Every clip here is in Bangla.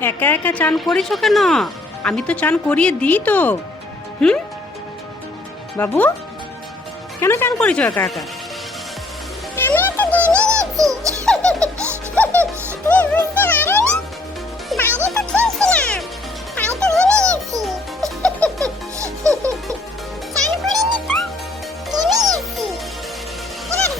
একা একা চান করেছ কেন? আমি তো চান করিয়ে দিই তো। হুম? বাবু? কেন চান করেছ একা একা?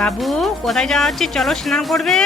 বাবু কোথায় যাওয়া হচ্ছে চলো স্নান করবে।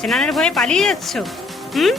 স্নানের ভয়ে পালিয়ে যাচ্ছ। হুম?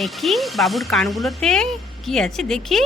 দেখি বাবুর কানগুলোতে কি আছে, দেখি।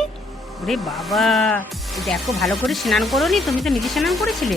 ওরে বাবা, দেখো, ভালো করে স্নান করো নি তুমি তো নিজে স্নান করেছিলে?